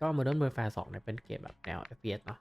ก็ Modern Warfare 2เนี่ยเป็นเกมแบบแนว FPS เนาะ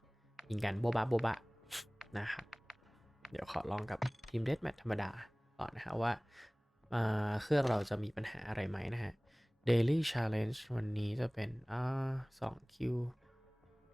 ยิงกันโบบะโบบะนะครับ เดี๋ยวขอลองกับทีมเด t แมทธรรมดาก่อนนะฮะว่าาเครื่องเราจะมีปัญหาอะไรไหมนะฮะ Daily Challenge วันนี้จะเป็นอ่า2คิว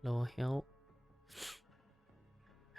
Low Health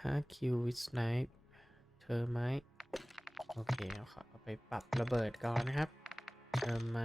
5คิว with Snipe เธอไหมโอเคเอาขอเอาไปปรับระเบิดก่อนนะครับ เธอไหม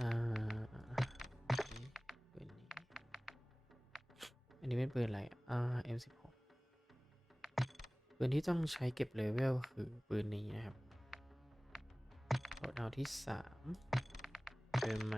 อ่า อันนี้เป็นปืนอะไรอ่า M16 ปืนที่ต้องใช้เก็บเลเวลคือปืนนี้นะครับโหลดเอาที่สามเจอไหม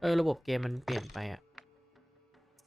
เออ ระบบเกมมันเปลี่ยนไปอะ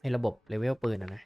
ในระบบเลเวลปืนอะนะ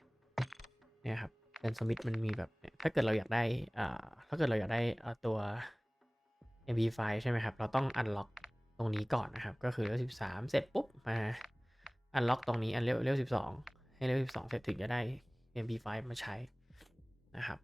เนี่ยครับเป็นสมิธมันมีแบบถ้าเกิดเราอยากได้อ่าถ้าเกิดเราอยากได้อ่าตัว MP5 ใช่ไหมครับ เราต้องอันล็อกตรงนี้ก่อนนะครับ ก็คือเลเวล13 เสร็จปุ๊บมาอันล็อกตรงนี้อันเลวลเลเวล12 ให้เลเวล12 เสร็จถึงจะได้ MP5 มาใช้นะครับ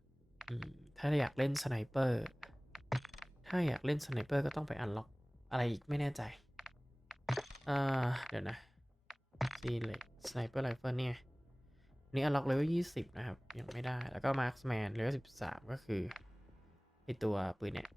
ถ้าอยากเล่นสไนเปอร์ถ้าอยากเล่นสไนเปอร์ก็ต้องไปอันล็อกอะไรอีกไม่แน่ใจอ่าเดี๋ยวนะซีเล็กสไนเปอร์ไรเฟิลเนี่ยนี่อันล็อกเลเวล20นะครับ ยังไม่ได้แล้วก็มาร์คแมนเลเวล13ก็คือไอตัวปืนเนี่ย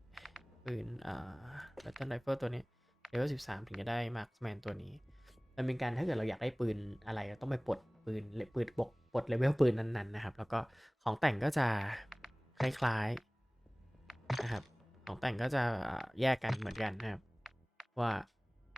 ปืนอ่าแบตเทิลไรเฟิลตัวนี้เลเวล13ถึงจะได้มาร์คแมนตัวนี้มันเป็นการถ้าเกิดเราอยากได้ปืนอะไรเราต้องไปปลด ปืนเลปืนบกปลดเลเวลปืนนั้นๆนะครับ แล้วก็ของแต่งก็จะคล้ายๆนะครับ ของแต่งก็จะแยกกันเหมือนกันนะครับ ว่า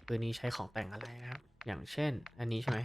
ปืนนี้ใช้ของแต่งอะไรนะครับ อย่างเช่น อันนี้ใช่ไหม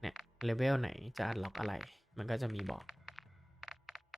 เนี่ยเลเวลไหนจะอันล็อกอะไร มันก็จะมีบอก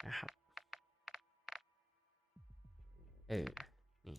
นะครับเออนี่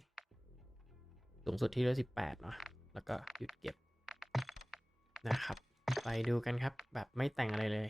สูงสุดที่เลเวลสิบแปดเนาะแล้วก็หยุดเก็บนะครับ ไปดูกันครับ แบบไม่แต่งอะไรเลย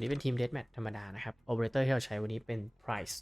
นี่เป็นทีมเดสแมทธรรมดานะครับโอเปอเรเตอร์ที่เราใช้วันนี้เป็น Price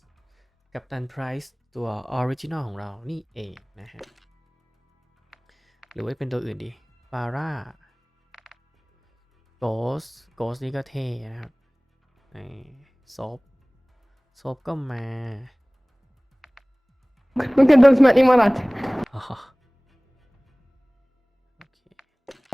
กับตัน Price ตัวออริจินอลของเรานี่เองนะฮะ หรือว่าเป็นตัวอื่นดีฟาร่าโกสโกสนี่ก็เท่นะครับซบซบก็มาไม่เป็น Când dăm să mă มาแล้ว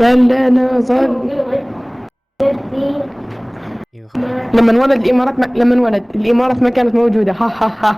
لنا ظل ฮิวเข้ามา لما انولد الامارات ما... لما انولد الامارات ما كانت موجوده ها ها ها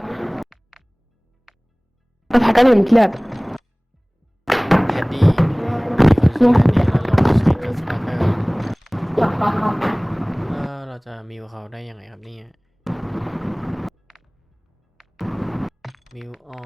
اضحك عليهم كلاب แคดดี้มีคนชื่อแคดดี้แล้วเราใช้กัสปาเตอร์เออเราจะมิวเขาได้ยังไงครับเนี่ยมิวออ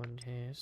มโครเทส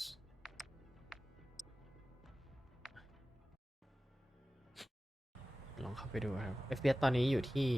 ลองเข้าไปดูครับ FPS ตอนนี้อยู่ที่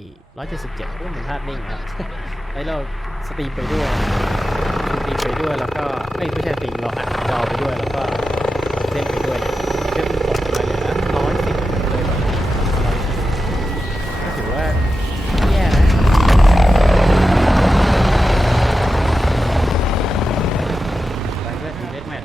177รุ่นเป็นภาพนิ่งครับให้เราสตรีมไปด้วย สตรีมไปด้วยแล้วก็เอ้ยไม่ใช่สตรีมเราอัดจอไปด้วยแล้วก็เล่นไปด้วยเนี่ยเล่นตกมาเหลือร้อยสิบเลยแบบก็ถือว่าแย่นะไปเล่นเล่นแมท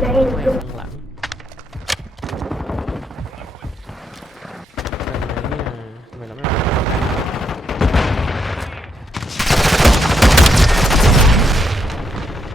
ทำไมข้างหลังทำไมเนี่ยทำไมเราไม่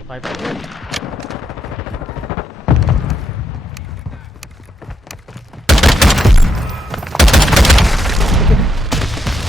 ไปไปเพื่อน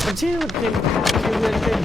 มันชื่อมันขึ้นชื่อเพื่อนขึ้น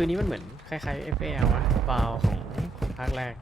ปืนนี้มันเหมือนคล้ายๆ FAL อะบาวของภาคแรก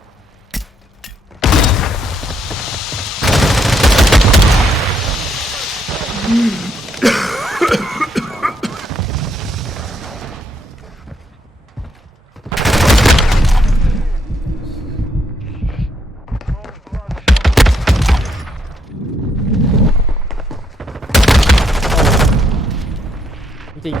จริงๆ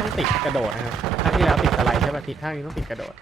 ต้องติดกระ โดดนะครับภาที่แล้วติดอะไรใช่ป่ะติดภานี้ต้องติดกระโดด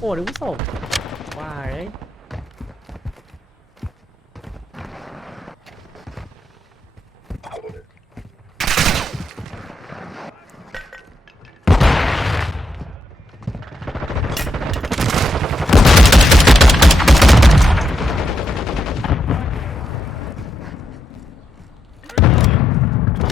โอ้นึกว่าศพว้าย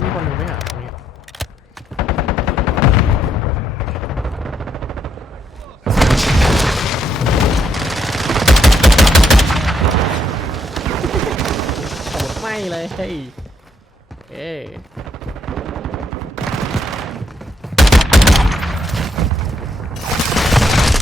มีคนหนึ่งไหมอะตรงนี้ โอ้ไม่ เลยเฮ้ยเอ้ย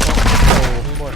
โอ้โหข้างบน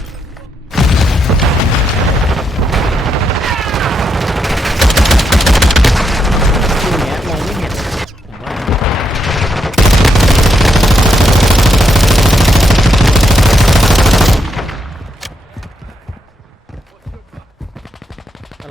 ที่เนี้ยมองไม่เห็นผมว่า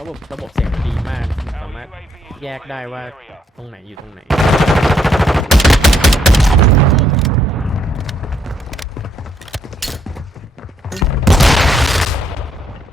ระบบระบบเสียงดีมาก สามารถแยกได้ว่าตรงไหนอยู่ตรงไหน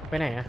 ไปไหนอะ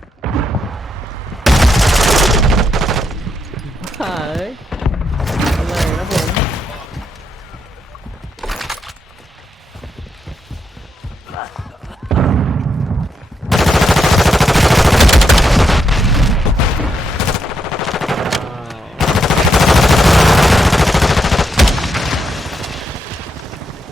บ้าเอ้ย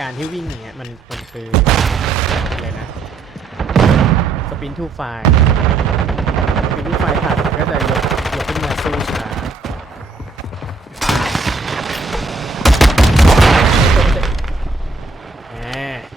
การที่วิ่งอย่างเงี้ยมันมันคืออะไรนะสปินทูไฟสปินทูไฟผ่านก็จะยกยกขึ้นมาสู้ช้า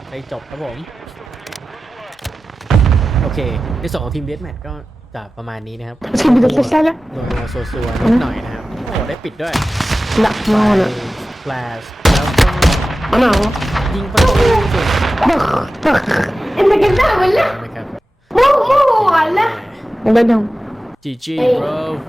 ไปจบครับผม โอเค ในส่วนของทีมเดสแมทก็จะประมาณนี้นะครับทีมเดสแมทแล้วโดนโซซัวนิดหน่อยนะครับโอ้ได้ปิดด้วยหนักมากเลย Flash Ano? Ding pa ako dito. Ang maganda, wala. Woo, woo, wala. Ang ganda. GG, bro.